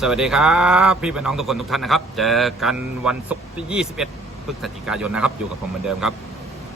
สวัสดีครับ พี่เป็นน้องทุกคนทุกท่านนะครับ เจอกันวันศุกร์ที่ 21 พฤศจิกายนนะครับ อยู่กับผมเหมือนเดิมครับ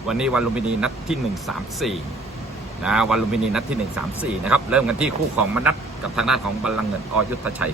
วันนี้วันลุมพินีนัดที่ 134นะวันลุมพินีนัดที่ 134 นะครับ เริ่มกันที่คู่ของมนัดกับทางด้านของบัลลังก์เงินอยุทธชัย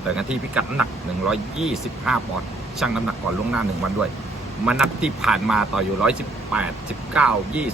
เริ่มกันที่พิกัดน้ำหนัก 125 ปอนด์ชั่งน้ำหนักก่อนล่วงหน้า 1 วันด้วยมนัดที่ผ่านมาต่อยอยู่ 118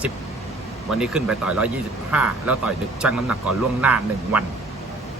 19 20 วันนี้ขึ้นไปต่อย125 แล้วต่อยดึกชั่งน้ำหนักก่อนล่วงหน้า 1 วัน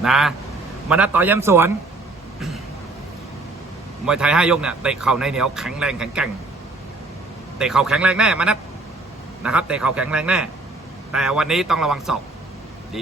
นะ มานัดต่อย้ำสวนมวยไทยห้ายกเนี่ยเตะเข่าในเหนียวแข็งแรงแข็งแกร่งเตะเข่าแข็งแรงแน่มานัดนะครับเตะเข่าแข็งแรงแน่ แต่วันนี้ต้องระวังศอก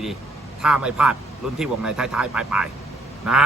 ดีๆ ถ้าไม่พลาดลุ้นที่วงในท้ายๆปลายๆนะ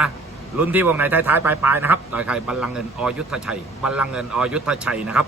ลุ้นที่วงในท้ายๆปลายๆนะครับต่อยใครบัลลังก์เงินอยุทธชัยบัลลังก์เงินอยุทธชัยนะครับ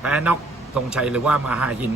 แพ้น็อกธงชัยหรือว่ามาหาหิน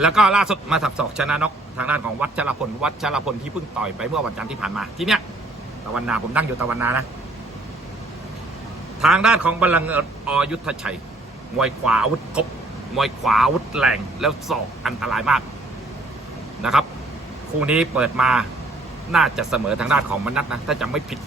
แล้วก็ล่าสุดมาสับศอกชนะนกทางด้านของวัดชรพลวัดชรพลที่เพิ่งต่อยไปเมื่อวันจันทร์ที่ผ่านมาที่เนี้ยตะวันนาผมนั่งอยู่ตะวันนานะ ทางด้านของบัลลังก์อยุทธชัยมวยขวาอาวุธครบมวยขวาอาวุธแรงแล้วศอกอันตรายมากนะครับ คู่นี้เปิดมาน่าจะเสมอทางด้านของมนัทนะ ถ้าจำไม่ผิด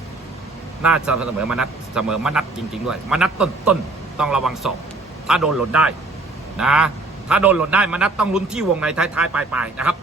น่าจะเสมอมนัทเสมอมนัทจริง ๆ ด้วยมนัทต้นต้นๆต้องระวังศอกถ้าโดนหล่นได้นะ ถ้าโดนหล่นได้มนัทต้องลุ้นที่วงในท้ายๆปลายๆนะครับ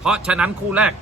เพราะฉะนั้นคู่แรก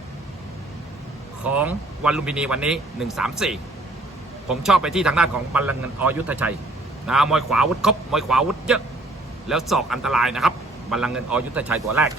ของวันลุมพินีวันนี้ 134 ผมชอบไปที่ทางด้านของบัลลังก์เงินอยุทธชัยนะมวยขวาวุธครบมวยขวาวุธเยอะ แล้วศอกอันตรายนะครับบัลลังก์เงินอยุทธชัยตัวแรก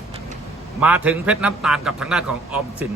มาถึงเพชรน้ำตาลกับทางด้านของออมสิน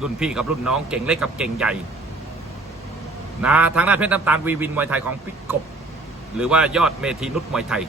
รุ่นพี่กับรุ่นน้องเก่งเล็กกับเก่งใหญ่นะทางด้านเพชรน้ำตาลวีวินมวยไทยของพิกบ หรือว่ายอดเมธีนุชมวยไทย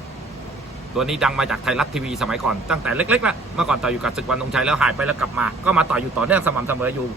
ตัวนี้ดังมาจากไทยรัฐทีวีสมัยก่อนตั้งแต่เล็กๆแล้วเมื่อก่อนต่อยอยู่กับศึกวันธงชัยแล้วหายไปแล้วกลับมา ก็มาต่อยอยู่ต่อเนื่องสม่ำเสมออยู่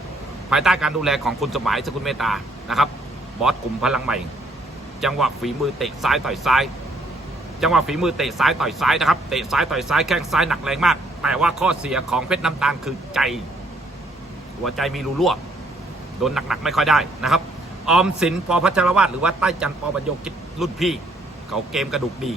ภายใต้การดูแลของคุณสมัยสกุลเมตานะครับบอสกลุ่มพลังใหม่ จังหวะฝีมือเตะซ้ายต่อยซ้าย จังหวะฝีมือเตะซ้ายต่อยซ้ายนะครับเตะซ้ายต่อยซ้ายแข้งซ้ายหนักแรงมาก แต่ว่าข้อเสียของเพชรน้ำตาลคือใจ หัวใจมีรูรั่วโดนหนักๆไม่ค่อยได้นะครับออมสินปอพัชรวาดหรือว่าใต้จันปอบรรโยกิจรุ่นพี่เขาเกมกระดูกดี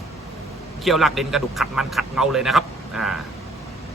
เคี่ยวลากดินกระดูกขัดมันขัดเงาเลยนะครับอ่า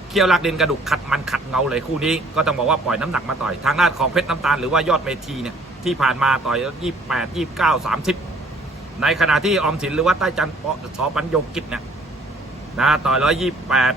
เคี่ยวลากดินกระดูกขัดมันขัดเงาเลยคู่นี้ก็ต้องบอกว่าปล่อยน้ำหนักมาต่อยทางด้านของเพชรน้ำตาลหรือว่ายอดเมทีเนี่ยที่ผ่านมาต่อยยี่แปดยี่เก้าสามสิบในขณะที่ออมสินหรือว่าใต้จันปสอปัญโยกิจเนี่ยนะต่อยร้อยยี่แปด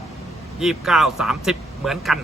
ยี่เก้าสามสิบเหมือนกัน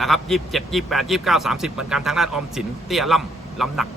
นะครับยี่เจ็ดยี่แปดยี่เก้าสามสิบเหมือนกันทางด้านออมสินเตี้ยล่ำลำหนัก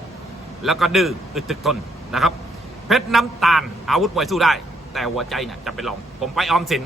แล้วก็ดื้ออึดตึกทนนะครับ เพชรน้ำตาลอาวุธมวยสู้ได้ แต่หัวใจเนี่ยจะเป็นรอง ผมไปออมสิน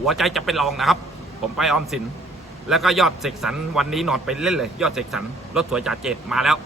หัวใจจะเป็นรองนะครับ ผมไปออมสิน แล้วก็ยอดเสกสรรวันนี้นอนไปเล่นเลย ยอดเสกสรรรถสวยจ่าเจ็ดมาแล้ว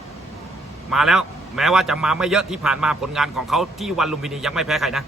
มาแล้วแม้ว่าจะมาไม่เยอะที่ผ่านมาผลงานของเขาที่วันลุมพินียังไม่แพ้ใครนะ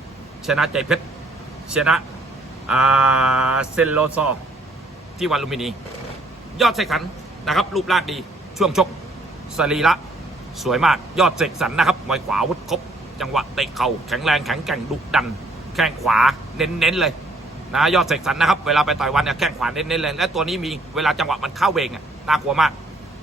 ชนะใจเพชรชนะเซนโลซอร์ที่วันลุมพินี ยอดเสกสรรนะครับ รูปร่างดีช่วงชกสรีระสวยมากยอดเสกสรรนะครับมวยขวาอาวุธครบ จังหวะเตะเข่าแข็งแรงแข็งแกร่งดุดัน แข้งขวาเน้นๆเลยนะยอดเสกสรรนะครับ เวลาไปต่อยวันเนี่ยแข้งขวาเน้นๆเลย และตัวนี้มีเวลาจังหวะมันเข้าเวงอะน่ากลัวมาก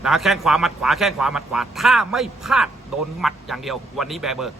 นะแข้งขวาหมัดขวาแข้งขวาหมัดขวา ถ้าไม่พลาดโดนหมัดอย่างเดียว วันนี้แบร์เบอร์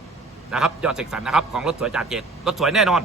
นะครับยอดเสกสรรนะครับของรถสวยจ่าเจตรถสวยแน่นอน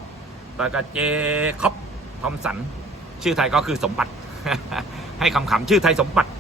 ต่อยกับเจคอบทอมสันชื่อไทยก็คือสมบัติ ให้คำขำๆชื่อไทยสมบัติ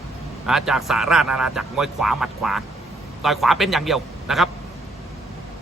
นะจากสาราชอาณาจักรมวยขวาหมัดขวาต่อยขวาเป็นอย่างเดียวนะครับ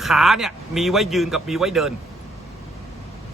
ขาเนี่ยมีไว้ยืนกับมีไว้เดิน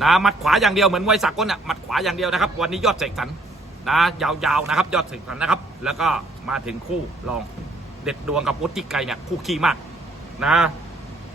นะมัดขวาอย่างเดียวเหมือนไวยสากลน่ะมัดขวาอย่างเดียวนะครับ วันนี้ยอดเสกสรรนะยาวๆนะครับ ยอดเสกสรรนะครับ แล้วก็มาถึงคู่รองเด็ดดวงกับวุฒิไกรเนี่ยคู่ขี้มากนะ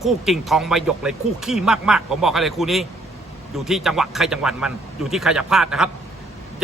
คู่กิ่งทองใบหยกเลยคู่ขี้มากๆ ผมบอกกันเลยคู่นี้ อยู่ที่จังหวะใครจังหวัดมันอยู่ที่ใครจะพลาดนะครับ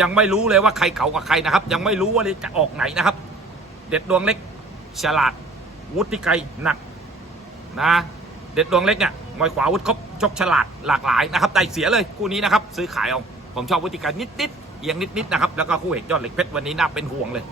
ยังไม่รู้เลยว่าใครเก่ากว่าใครนะครับ ยังไม่รู้ว่าจะออกไหนนะครับ เด็ดดวงเล็กฉลาดวุฒิไกรหนักนะ เด็ดดวงเล็กเนี่ย มวยขวาวุธครบชกฉลาดหลากหลายนะครับได้เสียเลยคู่นี้นะครับซื้อขายเอาผมชอบวุฒิไกรนิดๆเอียงนิดๆนะครับแล้วก็คู่เอกยอดเหล็กเพชรวันนี้น่าเป็นห่วงเลย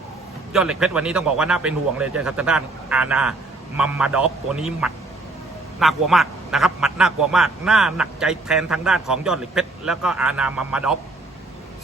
ยอดเหล็กเพชรวันนี้ต้องบอกว่าน่าเป็นห่วงเลยเจอครับทางด้านอาณามัมมาดอฟตัวนี้หมัดน่ากลัวมากนะครับหมัดน่ากลัวมากน่าหนักใจแทนทางด้านของยอดเหล็กเพชรแล้วก็อาณามัมมาดอฟ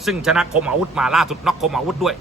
ซึ่งชนะคมอาวุธมาล่าสุดน็อกคมอาวุธด้วย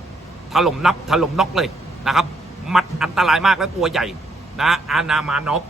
ถล่มนับถล่มน็อกเลยนะครับหมัดอันตรายมากและตัวใหญ่นะอานามานอฟ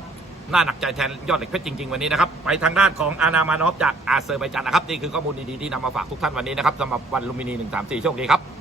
น่าหนักใจแทนยอดเหล็กเพชรจริงๆวันนี้นะครับไปทางด้านของอานามานอฟจากอาเซอร์ไบจานนะครับนี่คือข้อมูลดีๆที่นำมาฝากทุกท่านวันนี้นะครับสำหรับวันลุมพินี134โชคดีครับ